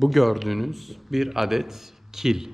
Bu gördüğünüz bir adet kil.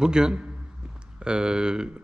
Bugün e,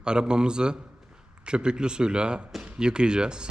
arabamızı köpüklü suyla yıkayacağız.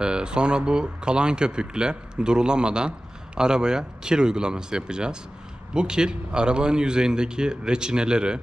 E, sonra bu kalan köpükle durulamadan arabaya kil uygulaması yapacağız. Bu kil arabanın yüzeyindeki reçineleri,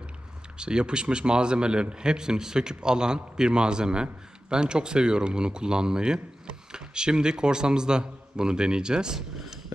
işte yapışmış malzemelerin hepsini söküp alan bir malzeme. Ben çok seviyorum bunu kullanmayı. Şimdi korsamızda bunu deneyeceğiz.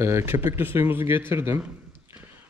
E, köpüklü suyumuzu getirdim.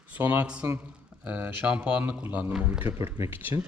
Sonax'ın e, şampuanını kullandım onu köpürtmek için.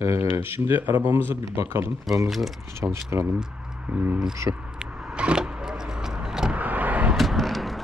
E, şimdi arabamıza bir bakalım. Arabamızı çalıştıralım. Hmm, şu.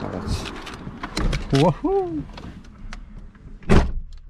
Evet. Wahoo!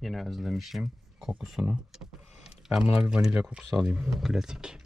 Yine özlemişim kokusunu. Ben buna bir vanilya kokusu alayım. Klasik.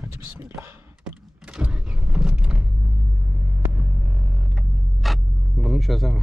Hadi bismillah. 你说什么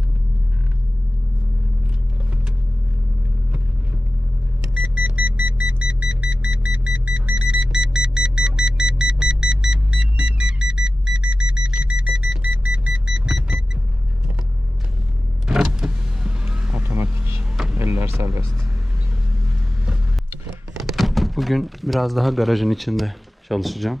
biraz daha garajın içinde çalışacağım.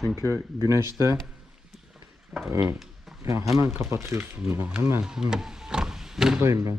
Çünkü güneşte e, ya hemen kapatıyorsun ya hemen hemen. Buradayım ben.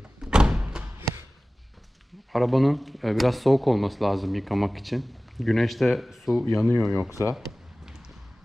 Arabanın e, biraz soğuk olması lazım yıkamak için. Güneşte su yanıyor yoksa.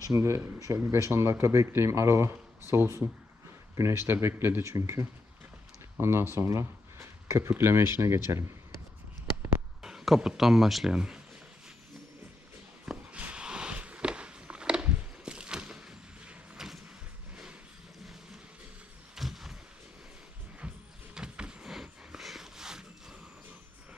Şimdi şöyle bir 5-10 dakika bekleyeyim araba soğusun. Güneşte bekledi çünkü. Ondan sonra köpükleme işine geçelim. Kaputtan başlayalım.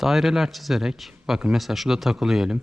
Daireler çizerek bakın mesela şurada takılıyor elim.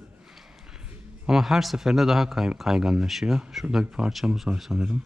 Ama her seferinde daha kay- kayganlaşıyor. Şurada bir parçamız var sanırım.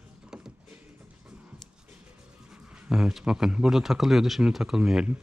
Evet bakın burada takılıyordu şimdi takılmayalım.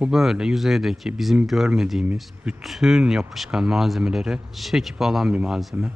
Bu böyle yüzeydeki bizim görmediğimiz bütün yapışkan malzemeleri çekip alan bir malzeme.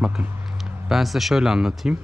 Bakın ben size şöyle anlatayım.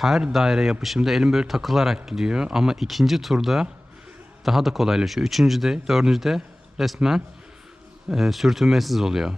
Her daire yapışımda elim böyle takılarak gidiyor ama ikinci turda daha da kolaylaşıyor. Üçüncüde, dördüncüde resmen e, sürtünmesiz oluyor.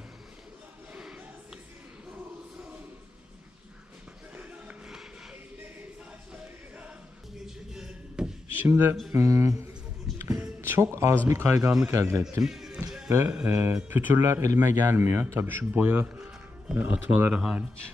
Şimdi çok az bir kayganlık elde ettim ve e, pütürler elime gelmiyor. Tabii şu boya e, atmaları hariç.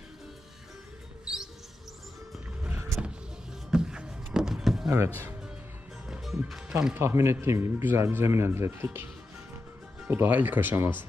Evet. Tam tahmin ettiğim gibi güzel bir zemin elde ettik. Bu daha ilk aşaması.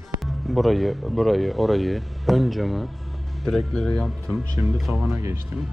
Burayı, burayı, orayı, ön camı, direkleri yaptım. Şimdi tavana geçtim.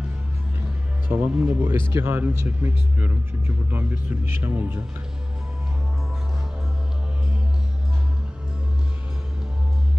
Tavanın da bu eski halini çekmek istiyorum. Çünkü buradan bir sürü işlem olacak.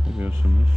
Görüyorsunuz.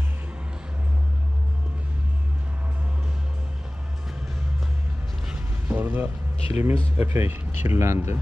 Bu arada kilimiz epey kirlendi.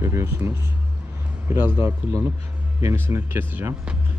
Görüyorsunuz. Biraz daha kullanıp yenisini keseceğim.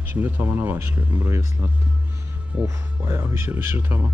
Şimdi tavana başlıyorum. Burayı ıslattım. Of bayağı hışır hışır tavan.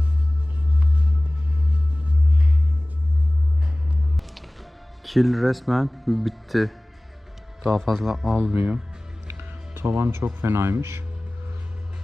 Kil resmen bitti. Daha fazla almıyor. Tavan çok fenaymış.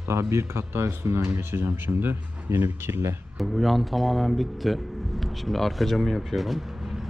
Daha bir kat daha üstünden geçeceğim şimdi. Yeni bir kille. Bu yan tamamen bitti. Şimdi arka camı yapıyorum.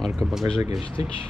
Arka bagaja geçtik.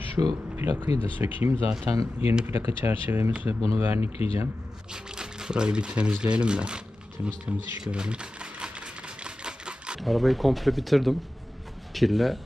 Şu plakayı da sökeyim. Zaten yeni plaka çerçevemiz ve bunu vernikleyeceğim. Burayı bir temizleyelim de. Temiz temiz iş görelim. Arabayı komple bitirdim. Kille.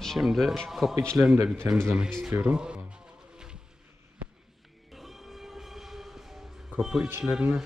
Şimdi şu kapı içlerini de bir temizlemek istiyorum. Kapı içlerini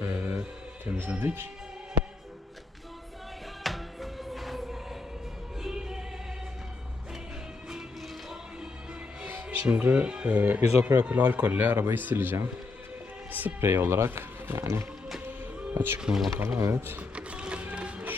eee, temizledik. Şimdi e, izopropil alkolle arabayı sileceğim. Sprey olarak yani Açık mı bakalım evet.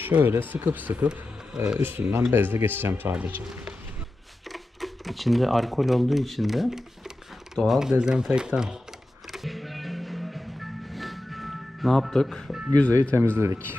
Şöyle sıkıp sıkıp e, üstünden bezle geçeceğim sadece. İçinde alkol olduğu için de doğal dezenfektan. Ne yaptık? Yüzeyi temizledik.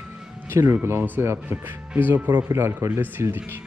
Kil uygulaması yaptık. İzopropil alkolle sildik.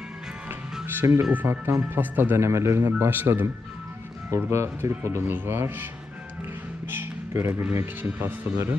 Şimdi ufaktan pasta denemelerine başladım. Burada tripodumuz var. Görebilmek için pastaları.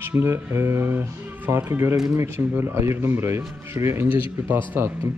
Şimdi eee, farkı görebilmek için böyle ayırdım burayı. Şuraya incecik bir pasta attım.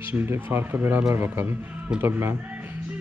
Şimdi farka beraber bakalım. Burada ben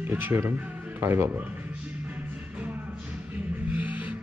geçiyorum. Kayboluyorum.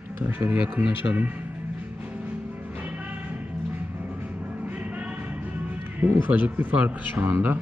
Hatta şöyle yakınlaşalım. Bu ufacık bir fark şu anda.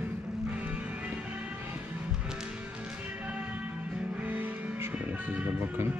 Şöyle siz de bakın.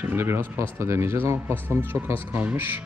Şimdi biraz pasta deneyeceğiz ama pastamız çok az kalmış.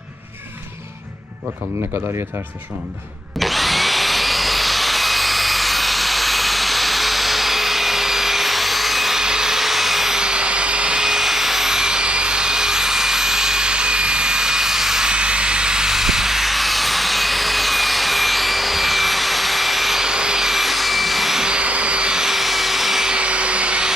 Bakalım ne kadar yeterse şu anda.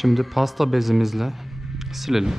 Şimdi pasta bezimizle silelim.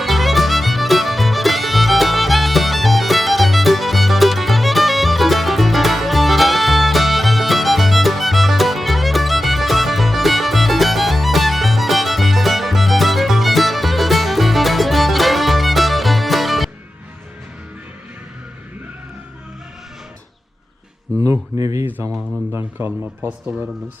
Zamanından kalma pastalarımız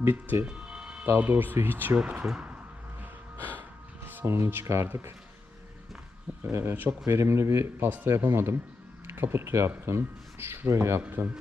bitti. Daha doğrusu hiç yoktu. Sonunu çıkardık. Ee, çok verimli bir pasta yapamadım. Kaputu yaptım. Şurayı yaptım.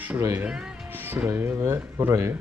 Şurayı, şurayı ve burayı.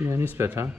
Yine nispeten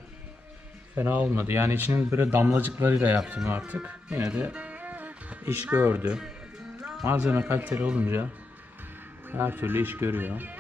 fena olmadı. Yani içinin böyle damlacıklarıyla yaptım artık. Yine de iş gördü. Malzeme kaliteli olunca her türlü iş görüyor.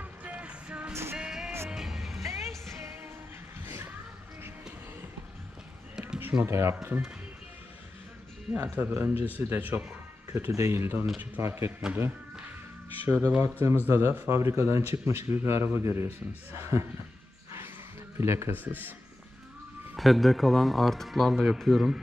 Şunu da yaptım. Ya tabi öncesi de çok kötü değildi. Onun için fark etmedi. Şöyle baktığımızda da fabrikadan çıkmış gibi bir araba görüyorsunuz. Plakasız. Pedde kalan artıklarla yapıyorum.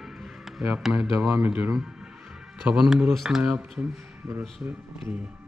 Yapmaya devam ediyorum. Tavanın burasına yaptım. Burası duruyor.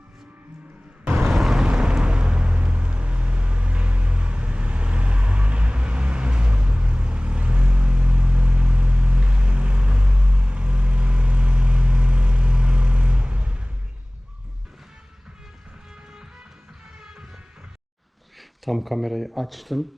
Tam kamerayı açtım.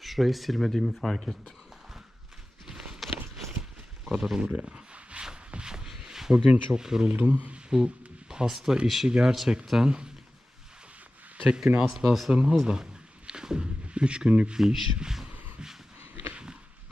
Şurayı silmediğimi fark ettim. Bu kadar olur ya. Bugün çok yoruldum. Bu pasta işi gerçekten tek güne asla sığmaz da 3 günlük bir iş.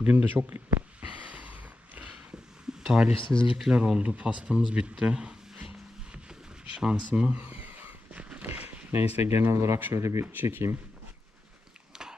Bugün de çok talihsizlikler oldu. Pastamız bitti. Şansımı. Neyse genel olarak şöyle bir çekeyim.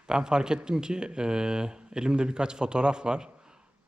Ben fark ettim ki e, elimde birkaç fotoğraf var.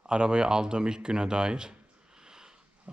Arabayı aldığım ilk güne dair.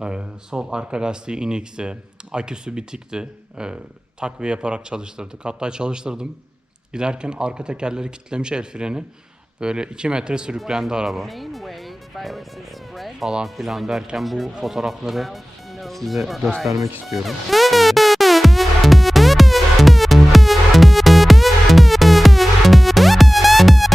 E, sol arka lastiği inikti, aküsü bitikti. E, takviye yaparak çalıştırdık. Hatta çalıştırdım. Giderken arka tekerleri kitlemiş el freni. Böyle 2 metre sürüklendi araba spread falan filan derken bu fotoğrafları size göstermek istiyorum.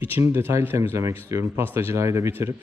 İçini detaylı temizlemek istiyorum. Pastacılığı da bitirip.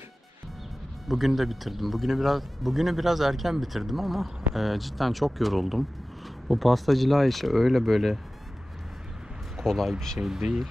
Bugün de bitirdim. Bugünü biraz bugünü biraz erken bitirdim ama e, cidden çok yoruldum. Bu pastacılığı işi öyle böyle kolay bir şey değil.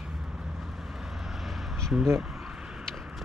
Şimdi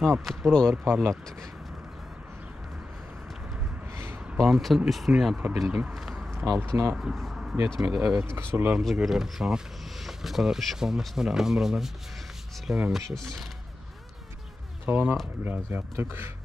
ne yaptık? Buraları parlattık. Bantın üstünü yapabildim. Altına yetmedi. Evet kusurlarımızı görüyorum şu an. Bu kadar ışık olmasına rağmen buraları silememişiz. Tavana biraz yaptık.